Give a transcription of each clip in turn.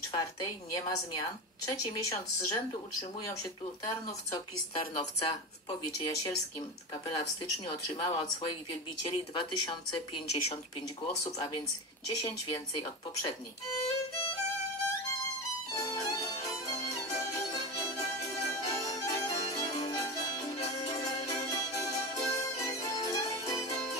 czwartej nie ma zmian. Trzeci miesiąc z rzędu utrzymują się tu Tarnowcoki z Tarnowca w powiecie jasielskim. Kapela w styczniu otrzymała od swoich wielbicieli 2055 głosów, a więc 10 więcej od poprzedniej.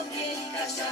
Do mnie i Kasia.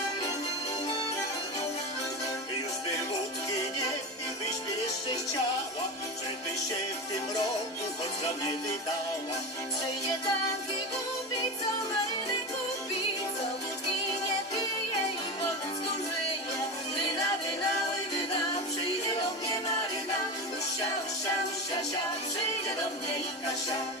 Już by łódki nie byś by jeszcze chciała, żeby się w tym roku choć za mnie wydała. Przyjdzie taki głupi, co Marynę kupi, co wódki nie pije i po ludzku żyje. Ryna, ryna, oj ryna, przyjdzie do mnie Maryna, usia, usia, usia, sia, przyjdzie do mnie i Kasia.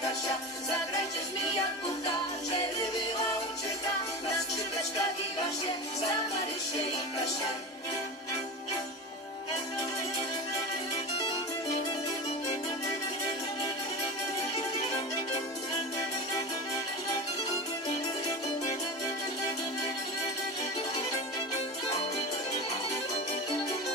Do mnie i Kasia. Zagrajcie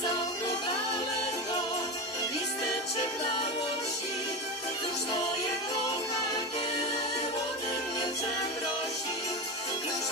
Zaokrowałem go, listeczek na łodzi, już moje kochanie, młodym nie przeprosi, już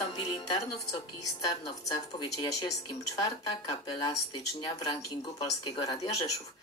Wystąpili Tarnowcoki z Tarnowca w powiecie jasielskim. Czwarta kapela stycznia w rankingu Polskiego Radia Rzeszów.